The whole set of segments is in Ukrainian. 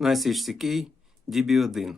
на CK DB1.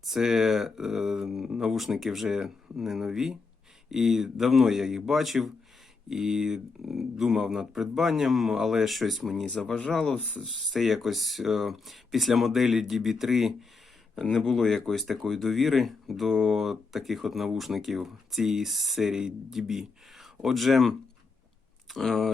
Це е, навушники вже не нові, і давно я їх бачив і думав над придбанням, але щось мені заважало. Все якось е, після моделі DB3 не було якоїсь такої довіри до таких от навушників цієї серії DB. Отже,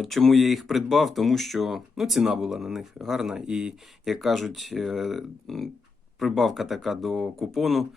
чому я їх придбав? Тому що ну, ціна була на них гарна, і, як кажуть, е, прибавка така до купону.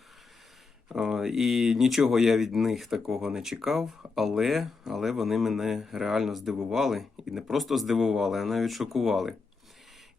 Е, І нічого я від них такого не чекав, але, але вони мене реально здивували. І не просто здивували, а навіть шокували.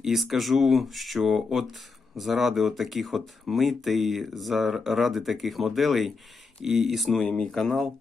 І скажу, що от заради от таких от митей, заради таких моделей і існує мій канал,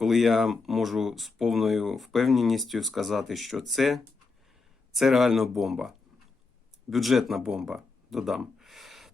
коли я можу з повною впевненістю сказати, що це, це реально бомба. Бюджетна бомба, додам.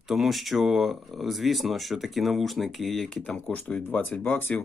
Тому що, звісно, що такі навушники, які там коштують 20 баксів,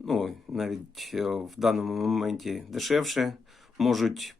ну, навіть е, в даному моменті дешевше, можуть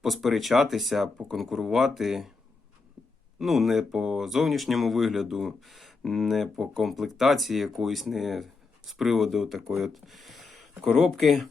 посперечатися, поконкурувати. Ну, не по зовнішньому вигляду, не по комплектації якоїсь, не з приводу такої от коробки,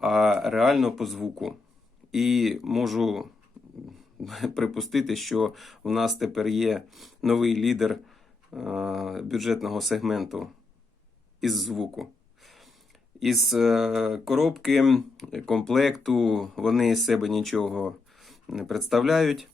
а реально по звуку. І можу припустити, що у нас тепер є новий лідер бюджетного сегменту із звуку. Із е, коробки, комплекту вони з себе нічого не представляють.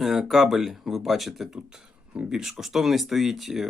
Е, Кабель, ви бачите, тут більш коштовний стоїть. Е,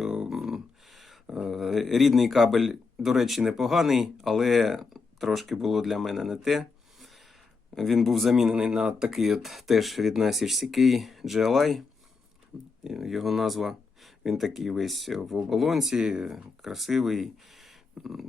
Рідний кабель, до речі, непоганий, але трошки було для мене не те. Він був замінений на такий от теж від Message CK GLI. Його назва. Він такий весь в оболонці, красивий,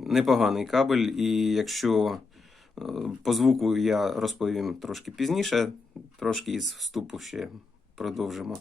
непоганий кабель. І якщо е, по звуку я розповім трошки пізніше, трошки із вступу ще продовжимо.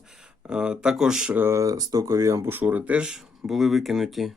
Е, Також е, стокові амбушури теж були викинуті.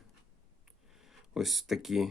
Ось такі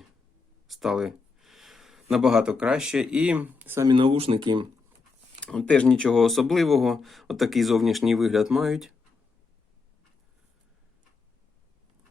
стали набагато краще. І самі навушники теж нічого особливого. Отакий зовнішній вигляд мають.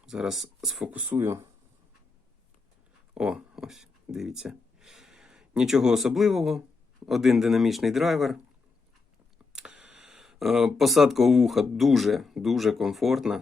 Зараз сфокусую. О, ось, дивіться. Нічого особливого. Один динамічний драйвер. Е, Посадка у вуха дуже-дуже комфортна.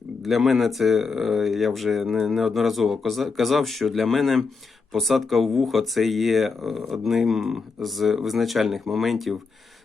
Для мене це е, я вже неодноразово казав, що для мене посадка у вухо це є е, одним з визначальних моментів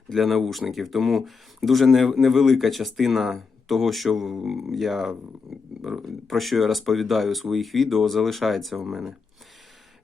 для навушників. Тому дуже невелика частина того, що я про що я розповідаю у своїх відео, залишається у мене.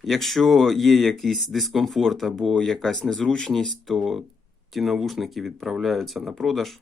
Якщо є якийсь дискомфорт або якась незручність, то ті навушники відправляються на продаж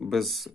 без,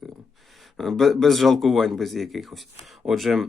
без, жалкувань, без якихось. Отже,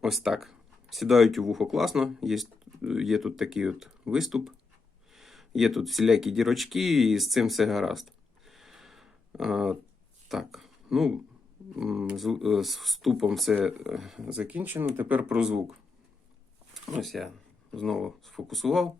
ось так. Сідають у вухо класно, є, є тут такий от виступ, є тут всілякі дірочки, і з цим все гаразд. А, так, ну, з, е, з вступом все е, закінчено. Тепер про звук. Ось я знову сфокусував.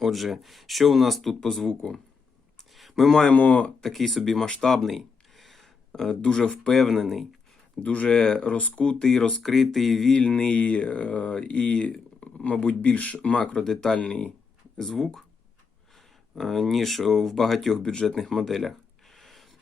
Отже, що у нас тут по звуку? Ми маємо такий собі масштабний, дуже впевнений, дуже розкутий, розкритий, вільний е, і, мабуть, більш макродетальний звук, е, ніж в багатьох бюджетних моделях.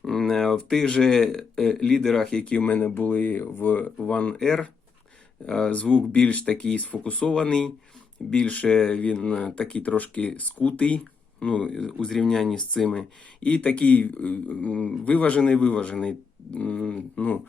Е, В тих же е, лідерах, які в мене були в One R, е, звук більш такий сфокусований, більше він е, такий трошки скутий, ну, у зрівнянні з цими. І такий е, виважений, виважений. Ну,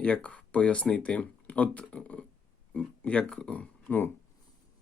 як пояснити? От е, як ну,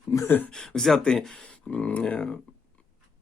взяти е,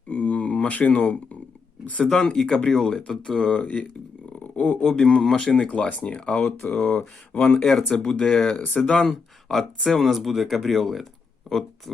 машину седан і кабріолет. От, е, обі машини класні. А от е, One R це буде седан, а це у нас буде кабріолет. От е,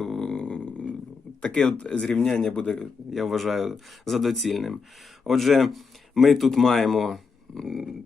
таке от зрівняння буде, я вважаю, за доцільним. Отже, ми тут маємо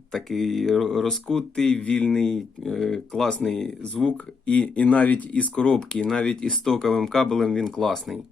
такий розкутий, вільний, е, класний звук, і, і навіть із коробки, навіть із стоковим кабелем він класний.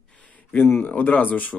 Він одразу ж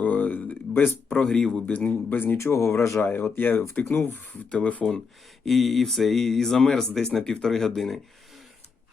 без прогріву, без, без нічого вражає. От я втикнув в телефон і, і все, і, і замерз десь на півтори години.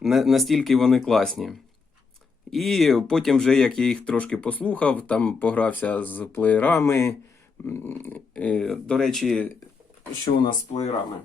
На, настільки вони класні. І потім, вже як я їх трошки послухав, там погрався з плеєрами. Е, До речі, що у нас з плеєрами?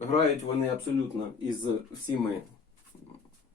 Грають вони абсолютно із всіми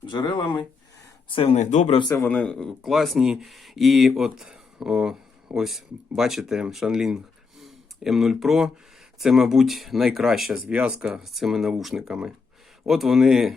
джерелами. Все в них добре, все вони класні. І от о, ось бачите, Shanling M0 Pro. Це, мабуть, найкраща зв'язка з цими навушниками. От вони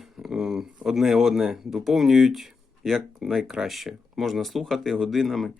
одне одне доповнюють як найкраще. Можна слухати годинами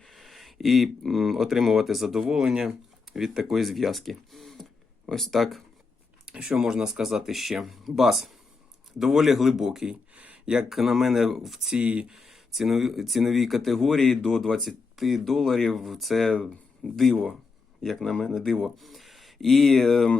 і отримувати задоволення від такої зв'язки. Ось так. Що можна сказати ще? Бас доволі глибокий. Як на мене, в цій ціновій, категорії до 20 доларів це диво, як на мене, диво. І е,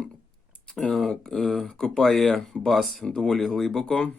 е, е, копає бас доволі глибоко.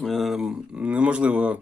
Е, неможливо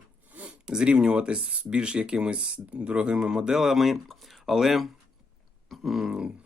зрівнюватись з більш якимись дорогими моделями, але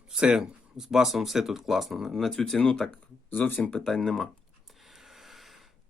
все з басом все тут класно. На- цю ціну так зовсім питань нема.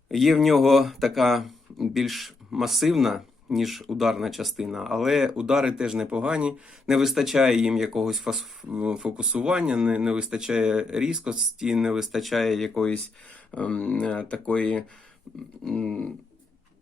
Є в нього така більш масивна, ніж ударна частина, але удари теж непогані. Не вистачає їм якогось фокусування, не, не вистачає різкості, не вистачає якоїсь ем, такої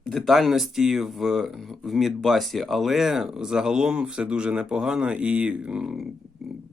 детальності в, в мідбасі, але загалом все дуже непогано і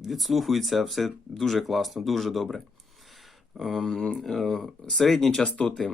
відслухується все дуже класно, дуже добре. Ем, е, Середні частоти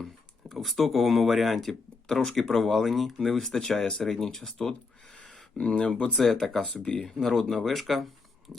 в стоковому варіанті трошки провалені, не вистачає середніх частот, бо це така собі народна вишка.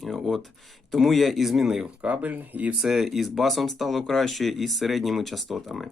Е, От. Тому я і змінив кабель, і все і з басом стало краще, і з середніми частотами.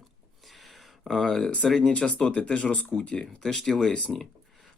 Середні частоти теж розкуті, теж тілесні.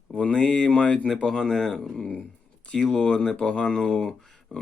Вони мають непогане тіло, непогану е,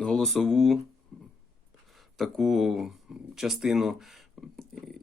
голосову таку частину.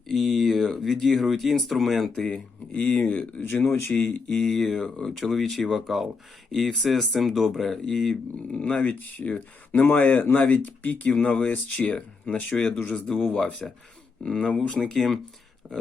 І відігрують і інструменти, і жіночий, і чоловічий вокал, і все з цим добре. І навіть е, немає навіть піків на ВСЧ, на що я дуже здивувався. Навушники е,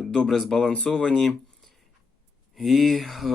добре збалансовані. І, е,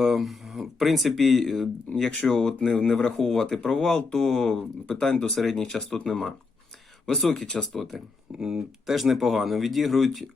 в принципі, е, якщо от не, враховувати провал, то питань до середніх частот нема. Високі частоти теж непогано. Відігрують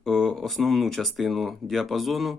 основну частину діапазону.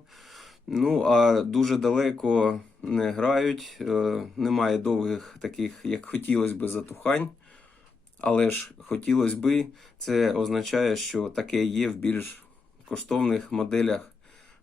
Ну, а дуже далеко не грають. Немає довгих таких, як хотілося би, затухань. Але ж хотілося би, це означає, що таке є в більш коштовних моделях.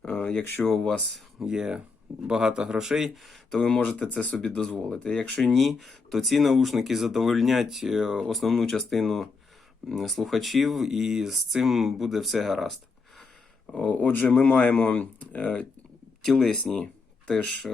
Е, Якщо у вас є багато грошей, то ви можете це собі дозволити. Якщо ні, то ці наушники задовольнять е, основну частину слухачів, і з цим буде все гаразд. Отже, ми маємо е, тілесні теж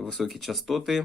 високі частоти.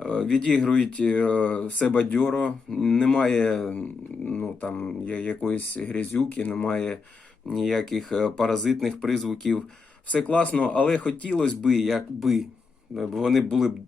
Е, Відігрують е, все бадьоро, немає ну, там, якоїсь грязюки, немає ніяких е, паразитних призвуків. Все класно, але хотілося б, якби е, вони були б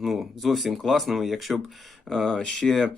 ну, зовсім класними, якщо б е, ще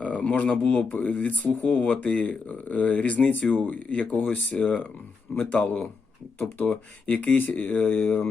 е, можна було б відслуховувати е, різницю якогось е, металу. Тобто якісь е, е,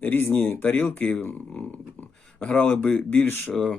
різні тарілки грали би більш е, е,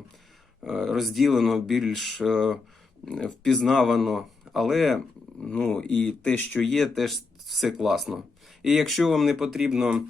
розділено, більш е, впізнавано, але ну, і те, що є, теж все класно. І якщо вам не потрібно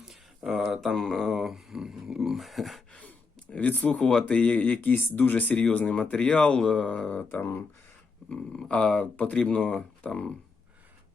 там відслухувати якийсь дуже серйозний матеріал, там, а потрібно там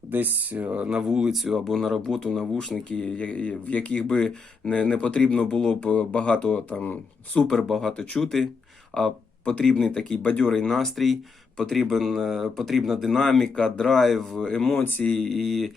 десь е, на вулицю або на роботу навушники, в яких би не, не потрібно було б багато там супер багато чути, а потрібний такий бадьорий настрій, потрібен, е, потрібна динаміка, драйв, емоції, і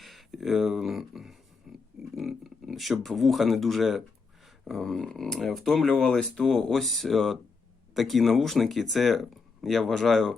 е, щоб вуха не дуже ем, втомлювались, то ось е, такі навушники це, я вважаю,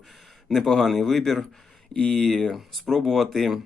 непоганий вибір. І спробувати,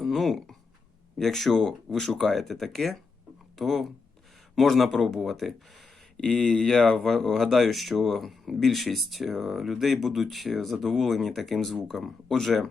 ну, якщо ви шукаєте таке, то можна пробувати. І я гадаю, що більшість е, людей будуть е, задоволені таким звуком. Отже,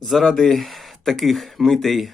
заради таких митей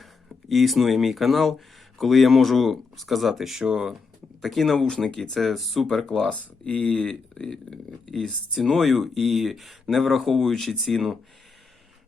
і існує мій канал, коли я можу сказати, що такі навушники це супер клас. І, і, і з ціною, і не враховуючи ціну.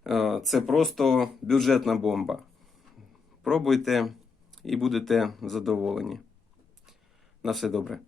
Е, Це просто бюджетна бомба. Пробуйте і будете задоволені. На все добре.